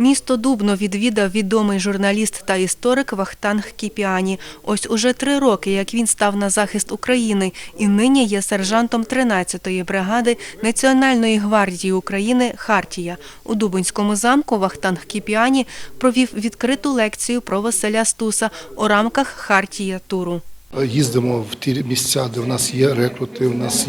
Місто Дубно відвідав відомий журналіст та історик Вахтанг Кіпіані. Ось уже три роки, як він став на захист України, і нині є сержантом 13-ї бригади Національної гвардії України Хартія. У Дубинському замку Вахтанг Кіпіані провів відкриту лекцію про Василя Стуса у рамках Хартія туру. Їздимо в ті місця, де в нас є рекрути, у нас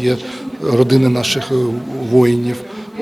є родини наших воїнів.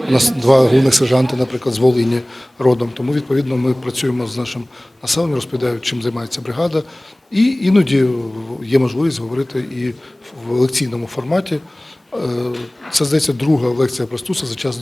У нас два головних сержанти, наприклад, з Волині родом. Тому відповідно ми працюємо з нашим населенням, розповідаємо, чим займається бригада. І іноді є можливість говорити і в лекційному форматі. Е, Це здається друга лекція про Стуса за час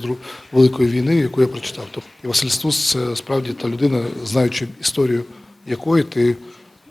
Великої війни, яку я прочитав. Тобто і Василь Стус це справді та людина, знаючи історію якої ти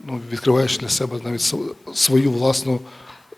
ну, відкриваєш для себе навіть свою власну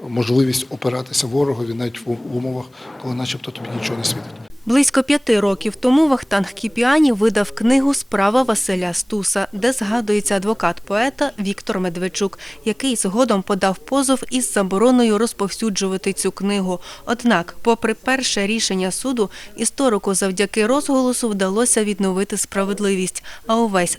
можливість опиратися ворогові навіть в умовах, коли начебто тобі нічого не світить. Близько п'яти років тому Вахтанг Кіпіані видав книгу Справа Василя Стуса, де згадується адвокат поета Віктор Медведчук, який згодом подав позов із забороною розповсюджувати цю книгу. Однак, попри перше рішення суду, історику завдяки розголосу вдалося відновити справедливість, а увесь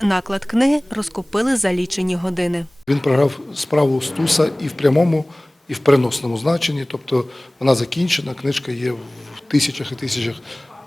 наклад книги розкупили за лічені години. Він програв справу Стуса і в прямому, і в переносному значенні. Тобто вона закінчена, книжка є в тисячах і тисячах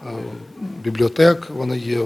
е, бібліотек, вона є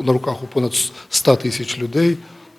на руках у понад 100 тисяч людей.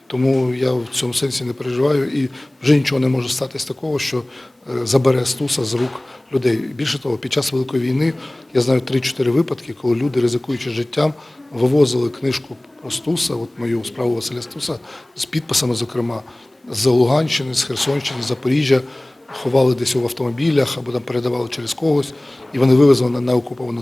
Тому я в цьому сенсі не переживаю і вже нічого не може статись такого, що е, забере Стуса з рук людей. Більше того, під час Великої війни я знаю 3-4 випадки, коли люди, ризикуючи життям, вивозили книжку про Стуса, от мою справу Василя Стуса, з підписами, зокрема, з Луганщини, з Херсонщини, з Запоріжжя, ховали десь в автомобілях або там передавали через когось, і вони вивезли на неокуповану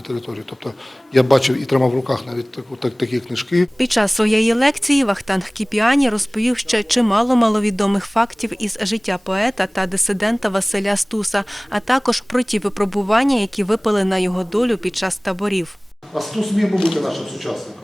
територію. Тобто я бачив і тримав в руках навіть таку, так, такі книжки. Під час своєї лекції Вахтанг Кіпіані розповів ще чимало маловідомих фактів із життя поета та дисидента Василя Стуса, а також про ті випробування, які випали на його долю під час таборів. А Стус міг би бути нашим сучасником.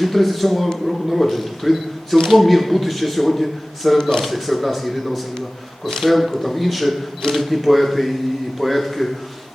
Він 37-го року народження, тобто він цілком міг бути ще сьогодні серед нас, як серед нас Єліна Васильівна Костенко, там інші видатні поети і поетки.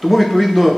Тому, відповідно,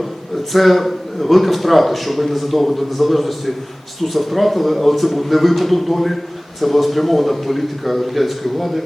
це велика втрата, що ми незадовго до незалежності Стуса втратили, але це був не випадок долі, це була спрямована політика радянської влади.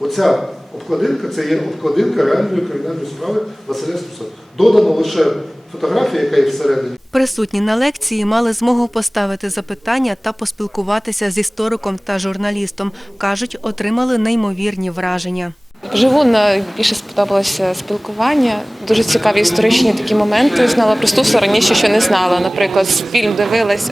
Оця обкладинка це є обкладинка реальної кримінальної справи Василя Стуса. Додано лише фотографія, яка є всередині. Присутні на лекції мали змогу поставити запитання та поспілкуватися з істориком та журналістом. Кажуть, отримали неймовірні враження. Живу найбільше сподобалося спілкування. Дуже цікаві історичні такі моменти. Знала про Стуса раніше, що не знала. Наприклад, фільм дивилась,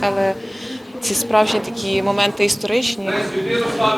але ці справжні такі моменти історичні.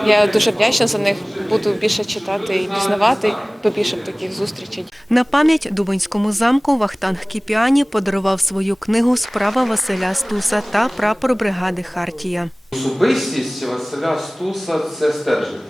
Я дуже вдячна за них. Буду більше читати і пізнавати побільше таких зустрічей. На пам'ять Дубинському замку Вахтанг Кіпіані подарував свою книгу Справа Василя Стуса та прапор бригади Хартія. Особистість Василя Стуса це стержень.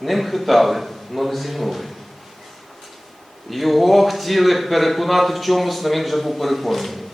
Ним хитали, але не зігнули. Його хотіли переконати в чомусь, але він вже був переконаний.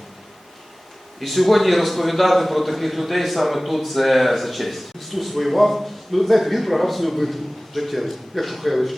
І сьогодні розповідати про таких людей саме тут це за честь. Стус воював. Ну, знаєте, він програв свою битву життєву, як Шухевич.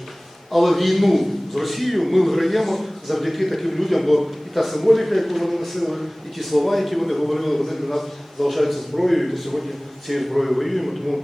Але війну з Росією ми виграємо завдяки таким людям, бо і та символіка, яку вони носили, і ті слова, які вони говорили, вони для нас залишаються зброєю, і ми сьогодні цією зброєю воюємо. Тому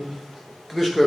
книжка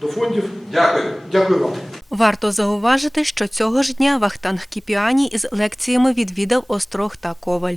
до фондів. Дякую. Дякую вам. Варто зауважити, що цього ж дня Вахтанг Кіпіані із лекціями відвідав Острог та Коваль.